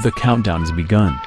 The countdown's begun.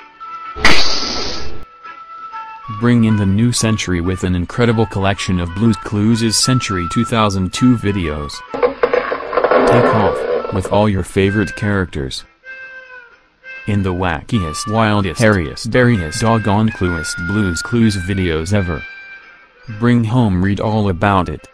Bring in the new century with an incredible collection of Blues Clues' Century 2002 videos. Take off, with all your favorite characters. In the wackiest, wildest, hairiest, dariest, doggone cluest Blues Clues videos ever. Bring home read all about it.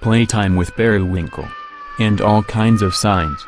Playtime with Periwinkle. And all kinds of signs.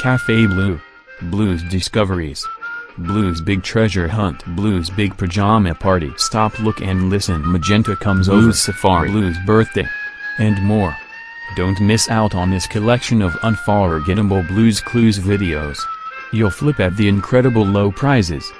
Cafe Blue. Blues Discoveries. Blues Big Treasure Hunt Blues Big Pajama Party Stop Look and Listen Magenta Comes Blues Safari Blues Birthday. And more. Don't miss out on this collection of unforgettable Blues Clues videos. You'll flip at the incredible low prizes.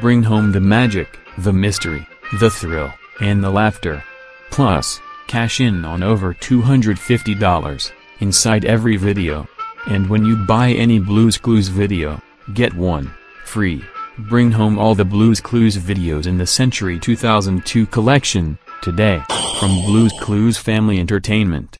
Bring home the magic, the mystery, the thrill, and the laughter. Plus, cash in on over $250 inside every video. And when you buy any Blues Clues video, get one free. Bring home all the Blues Clues videos in the Century 2002 collection today from Blues Clues Family Entertainment.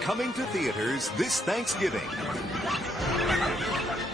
Coming to theaters this Thanksgiving.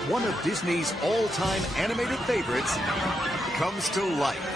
One of Disney's all-time animated favorites comes to life.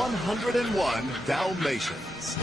One hundred and one Dalmatians.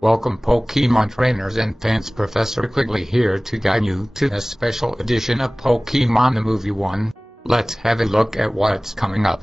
Welcome Pokemon trainers and fans Professor Quigley here to guide you to a special edition of Pokemon the Movie 1. Let's have a look at what's coming up.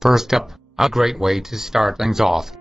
First up, a great way to start things off.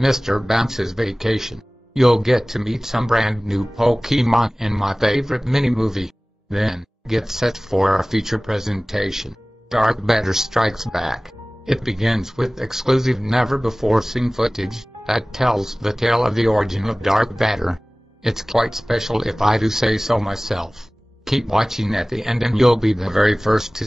Mr. Bounce's Vacation. You'll get to meet some brand new Pokemon in my favorite mini-movie. Then, get set for our feature presentation. Dark Matter Strikes Back. It begins with exclusive never-before-seen footage that tells the tale of the origin of Dark Matter. It's quite special if I do say so myself. Keep watching at the end and you'll be the very first to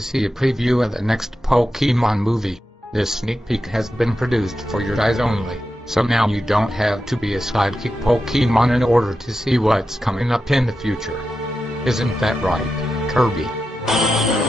see a preview of the next Pokemon movie. This sneak peek has been produced for your eyes only, so now you don't have to be a sidekick Pokemon in order to see what's coming up in the future. Isn't that right, Kirby?